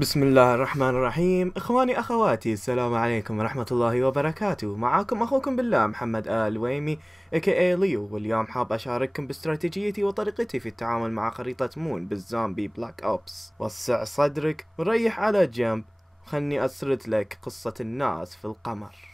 بسم الله الرحمن الرحيم اخواني اخواتي السلام عليكم ورحمة الله وبركاته معاكم اخوكم بالله محمد آل ويمي اي ليو واليوم حاب اشارككم باستراتيجيتي وطريقتي في التعامل مع خريطة Moon بالزومبي Black Ops وسع صدرك وريح على جنب خلني اسرد لك قصة الناس في القمر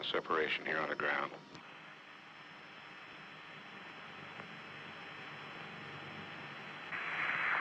the separation here on the ground.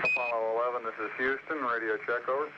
Apollo 11, this is Houston. Radio check over.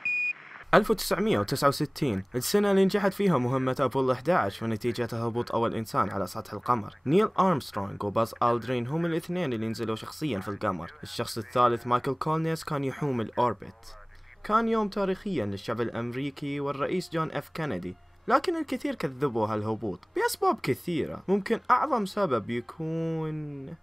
1969 السنة اللي نجحت فيها مهمة أبولو 11 ونتيجتها هبوط أول إنسان على سطح القمر نيل أرمسترونغ وباز ألدرين هم الاثنين اللي نزلوا شخصيا في القمر الشخص الثالث مايكل كولينز كان يحوم ال orbit كان يوم تاريخيا للشعب الأمريكي والرئيس جون إف كندي لكن الكثير كذبوا هالهبوط بأسباب كثيرة. ممكن أعظم سبب يكون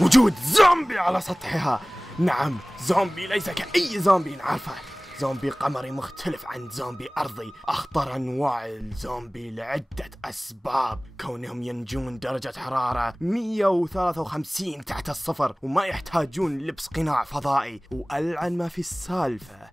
وجود زومبي على سطحها. نعم زومبي ليس كأي زومبي نعرفه. زومبي قمري مختلف عن زومبي أرضي. أخطر أنواع الزومبي لعدة أسباب. كونهم ينجون درجة حرارة 153 تحت الصفر وما يحتاجون لبس قناع فضائي. وألعن ما في السالفة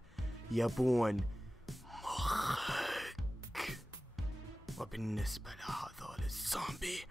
يبون مخك وبالنسبة لهذول الزومبي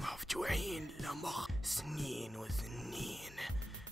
مفجوعين لمخ سنين وسنين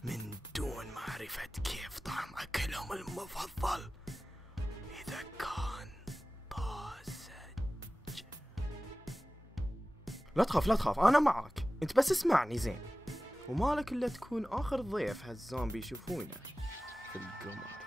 من دون معرفة كيف طعم أكلهم المفضل. إذا كان طازج لا تخاف لا تخاف أنا معك. أنت بس اسمعني زين. ومالك إلا تكون آخر ضيف هالزومبي يشوفونه في القمر.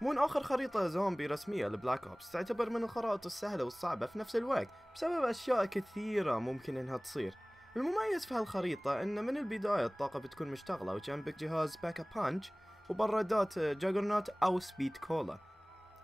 Moon آخر خريطة زومبي رسمية ل Black Ops تعتبر من الخرائط السهلة والصعبة في نفس الوقت بسبب أشياء كثيرة ممكن إنها تصير. المميز في هالخريطة إن من البداية الطاقة بتكون مشتغلة وجنبك جهاز Pack-a-Punch وبرادات Juggernaut أو Speed Cola.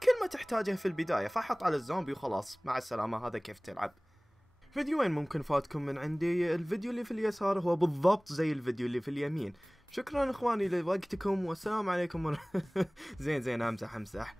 كل ما تحتاجه في البداية فحط على الزومبي وخلاص. مع السلامة هذا كيف تلعب. فيديوين ممكن فاتكم من عندي الفيديو اللي في اليسار هو بالضبط زي الفيديو اللي في اليمين. شكرا إخواني لوقتكم والسلام عليكم ور... زين زين امزح امزح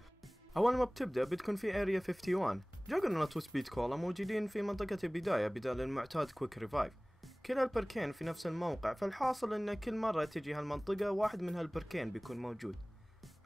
أول ما بتبدأ بتكون في Area 51 Juggernaut و Speed Cola موجودين في منطقة البداية بدال المعتاد Quick Revive كلا ال perk ين في نفس الموقع فالحاصل إن كل مرة تجي هالمنطقة واحد من هال perk ين بيكون موجود.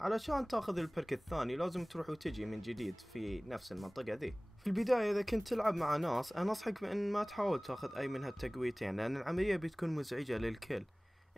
علشان تاخذ ال perk الثاني لازم تروح وتجي من جديد في نفس المنطقة ذي. في البداية إذا كنت تلعب مع ناس أنصحك بأن ما تحاول تاخذ أي من هالتقويتين لأن العملية بتكون مزعجة للكل.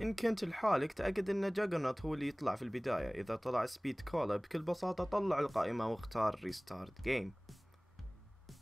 إن كنت لحالك تأكد أن Juggernaut هو اللي يطلع في البداية. إذا طلع Speed Cola بكل بساطة طلع القائمة واختار restart game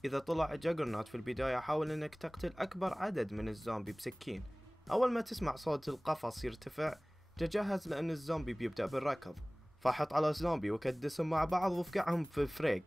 إذا طلع Juggernaut في البداية حاول إنك تقتل أكبر عدد من الزومبي بسكين. أول ما تسمع صوت القفص يرتفع تجهز لأن الزومبي بيبدأ بالركض. فحط على زومبي وكدسهم مع بعض وفقعهم في frag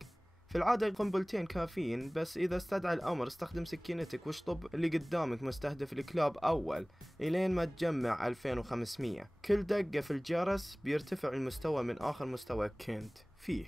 في العادة قنبلتين كافيين بس إذا استدعى الأمر استخدم سكينتك واشطب اللي قدامك مستهدف الكلاب أول إلين ما تجمع 2500 كل دقة في الجرس بيرتفع المستوى من آخر مستوى كنت فيه.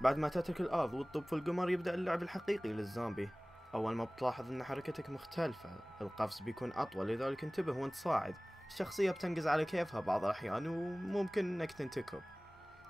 بعد ما تترك الأرض وتطب في القمر يبدأ اللعب الحقيقي للزومبي أول ما بتلاحظ أن حركتك مختلفة القفز بيكون أطول لذلك انتبه وانت صاعد. الشخصية بتنقز على كيفها بعض الأحيان وممكن إنك تنتكب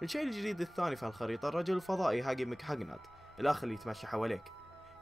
الشيء الجديد الثاني في هالخريطة الرجل الفضائي هاجي مكهجنات الأخ اللي يتمشى حواليك.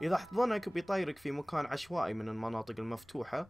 إذا احتضنك بيطيرك في مكان عشوائي من المناطق المفتوحة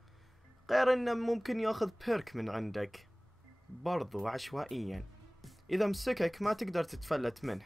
غير إنه ممكن يأخذ بيرك من عندك. برضو عشوائيا. إذا مسكك ما تقدر تتفلت منه.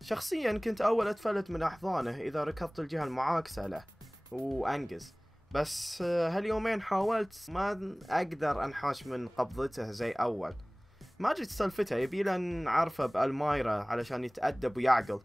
شخصيا كنت أول أتفلت من أحضانه إذا ركضت الجهة المعاكسة له. وأنقز. بس آه، هاليومين حاولت ما أقدر أنحاش من قبضته زي أول. ما جيت سالفته يبيله نعرفه بألمايرا علشان يتأدب ويعقل.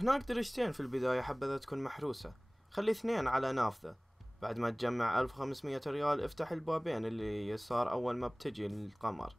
هناك درجتين في البداية حبذا تكون محروسة. خلي اثنين على نافذة. بعد ما تجمع 1500 ريال افتح البابين اللي يسار أول ما بتجي للقمر.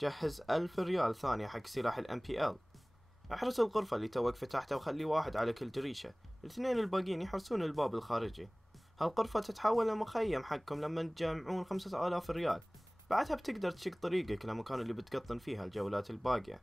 جهز ألف ريال ثانية حق سلاح ال MPL احرس الغرفة اللي توك فتحتها وخلي واحد على كل دريشة. الاثنين الباقيين يحرسون الباب الخارجي. هالغرفة تتحول لمخيم حقكم لما تجمعون خمسة آلاف ريال. بعدها بتقدر تشق طريقك للمكان اللي بتقطن فيها الجولات الباقية.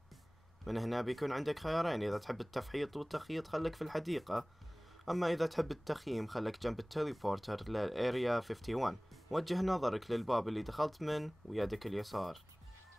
من هنا بيكون عندك خيارين إذا تحب التفحيط والتخييط خليك في الحديقة أما إذا تحب التخييم خليك جنب ال teleporter لل Area 51 وجه نظرك للباب اللي دخلت من ويدك اليسار.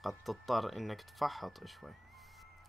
قد تضطر إنك تفحط شوي.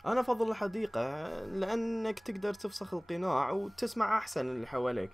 أنا أفضل الحديقة لأنك تقدر تفسخ القناع وتسمع أحسن اللي حواليك.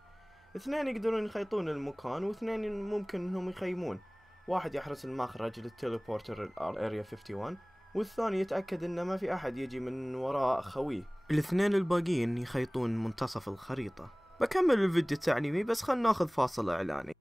اثنين يقدرون يخيطون المكان واثنين ممكن إنهم يخيمون. واحد يحرس المخرج لل teleporter ال Area 51 والثاني يتأكد ان ما في أحد يجي من وراء خويه. الاثنين الباقيين يخيطون منتصف الخريطة. بكمل الفيديو التعليمي بس خلنا ناخذ فاصل إعلاني.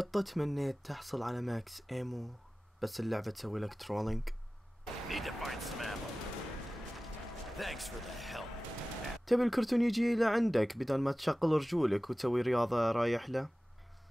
قد تمنيت تحصل على Max Ammo بس اللعبة تسوي لك trolling. تبي الكرتون يجي لعندك بدل ما تشغل رجولك وتسوي رياضة رايح له؟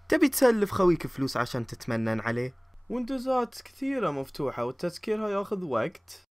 تبي تسلف خويك فلوس عشان تتمنن عليه؟ ويندوزات كثيرة مفتوحة وتسكيرها ياخذ وقت.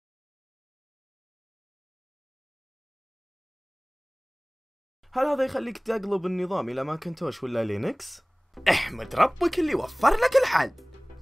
هل هذا يخليك تقلب النظام إلى Macintosh ولا Linux؟ احمد ربك اللي وفر لك الحل.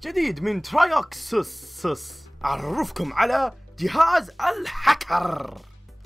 جديد من ترايوكسس أعرفكم على جهاز الهكر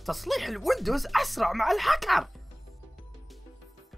تصليح الويندوز أسرع مع الهكر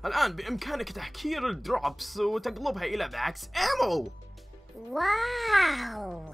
الآن بإمكانك تهكير ال drops وتقلبها إلى Max Ammo wow.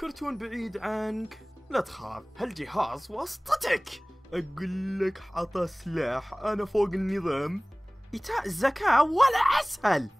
كرتون بعيد عنك. لا تخاف هالجهاز واسطتك أقول لك حط سلاح أنا فوق النظام. إيتاء الزكاة ولا أسهل.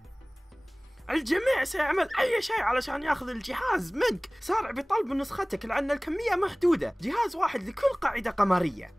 الجميع سيعمل أي شيء علشان يأخذ الجهاز منك. سارع بطلب نسختك لأن الكمية محدودة. جهاز واحد لكل قاعدة قمرية.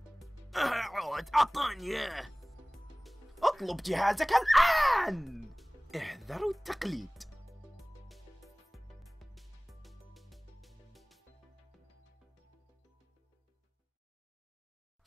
أعود أعطاني اطلب جهازك الآن. احذروا التقليد.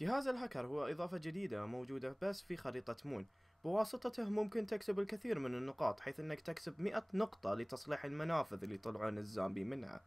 جهاز الهكر هو إضافة جديدة موجودة بس في خريطة مون. بواسطته ممكن تكسب الكثير من النقاط حيث إنك تكسب 100 نقطة لتصليح المنافذ اللي يطلعون الزامبي منها.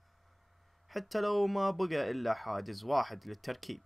حتى لو ما بقى إلا حاجز واحد للتركيب.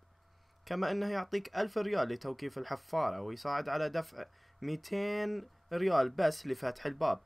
كما إنه يعطيك ألف ريال لتوقيف الحفارة ويساعد على دفع 200 ريال بس لفتح الباب.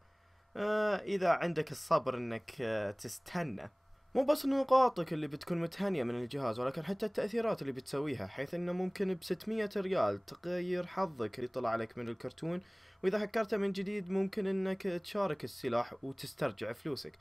آه إذا عندك الصبر إنك آه تستنى. مو بس نقاطك اللي بتكون متهنية من الجهاز ولكن حتى التأثيرات اللي بتسويها حيث إنه ممكن ب 600 ريال تغير حظك اللي طلع لك من الكرتون وإذا هكرته من جديد ممكن إنك تشارك السلاح وتسترجع فلوسك.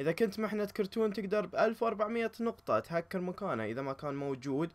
إذا كنت محنة كرتون تقدر ب 1400 نقطة تهكر مكانه إذا ما كان موجود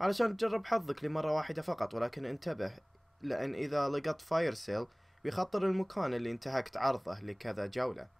علشان تجرب حظك لمرة واحدة فقط ولكن انتبه لأن إذا لقط Fire Sale بيخطر المكان اللي انتهكت عرضه لكذا جولة.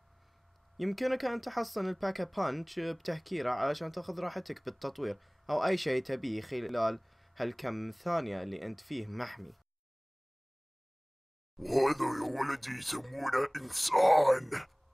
يمكنك أن تحصن ال Pack-a-Punch بتهكيره علشان تأخذ راحتك بالتطوير أو أي شيء تبيه خلال هالكم ثانية اللي أنت فيه محمي. وهذا يا ولدي يسمونه إنسان.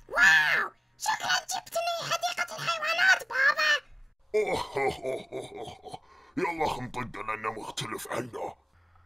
واو! شكرا جبتني حديقة الحيوانات بابا! أوه يلا خنطق لأنه مختلف عنه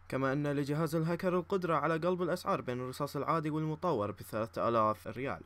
كما أن لجهاز الهكر القدرة على قلب الأسعار بين الرصاص العادي والمطور بثلاثة آلاف ريال.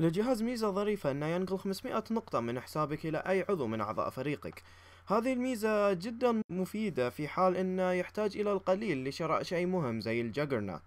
للجهاز ميزة ظريفة أنه ينقل 500 نقطة من حسابك إلى أي عضو من أعضاء فريقك. هذه الميزة جدا مفيدة في حال أنه يحتاج إلى القليل لشراء شيء مهم زي الجاجرنات.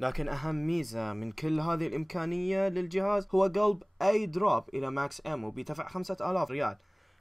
لكن أهم ميزة من كل هذه الإمكانية للجهاز هو قلب أي drop إلى Max Ammo بدفع 5000 ريال.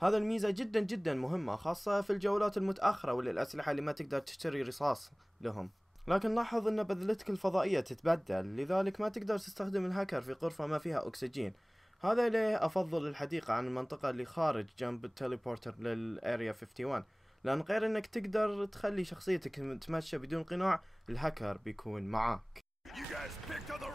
هذا الميزة جدا جدا مهمة خاصة في الجولات المتأخرة وللأسلحة اللي ما تقدر تشتري رصاص لهم. لكن لاحظ أن بذلتك الفضائية تتبدل لذلك ما تقدر تستخدم الهاكر في غرفة ما فيها أكسجين. هذا ليه أفضل الحديقة عن المنطقة اللي خارج جنب ال teleporter لل Area 51 لأن غير أنك تقدر تخلي شخصيتك تمشى بدون قناع الهاكر بيكون معاك!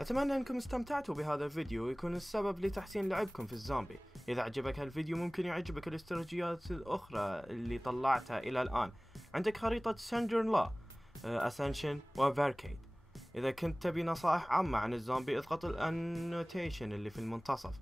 أتمنى أنكم استمتعتوا بهذا الفيديو ويكون السبب لتحسين لعبكم في الزومبي. إذا عجبك هالفيديو ممكن يعجبك الاستراتيجيات الأخرى اللي طلعتها إلى الآن. عندك خريطة Shangri-La Ascension و Verrückt إذا كنت تبي نصائح عامة عن الزومبي اضغط ال annotation اللي في المنتصف.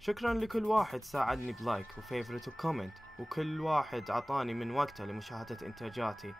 شكرا لكل واحد ساعدني ب like و favorite و comment وكل واحد عطاني من وقته لمشاهدة إنتاجاتي.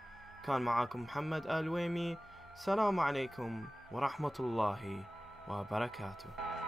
كان معاكم محمد الويمي سلام عليكم ورحمة الله وبركاته.